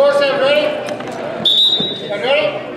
Four seven, ready? Ready?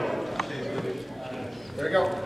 There we go.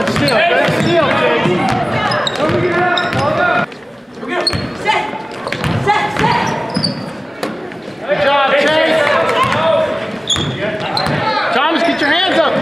Good steal, good steal, Jake. Set! Set! Set! Good job, Chase. Thomas, get your hands up.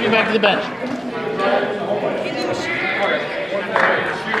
Get back to the bench.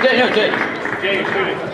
Jay, no, Jay.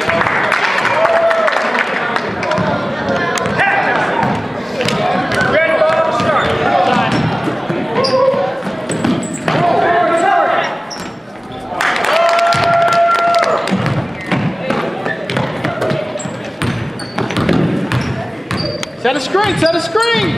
Set a screen, set a screen.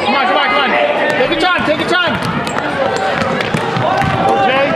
Come on, come on, come on. Take your time, take your time. Go, Jay.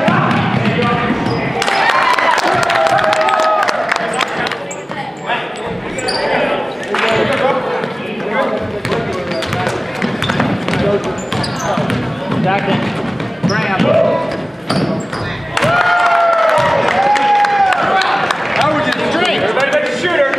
Back in. Graham. Howard, get straight. Everybody make a shooter.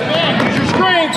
Man, use your screens.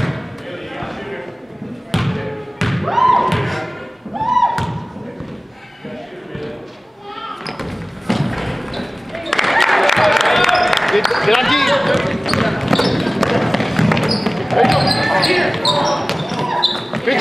Good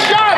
shot,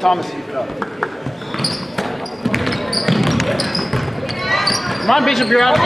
Thomas. keep it up. Come on, Bishop, you're out.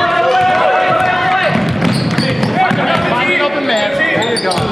Find an open man. There you go. Come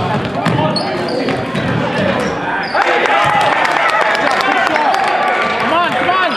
on, come on.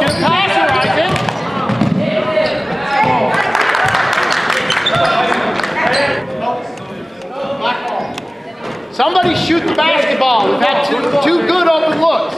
Get a pass, Horizon. Somebody shoot the basketball. We've had two, two good open looks.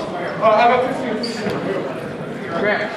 Grab,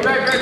grab,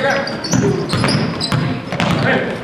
grab.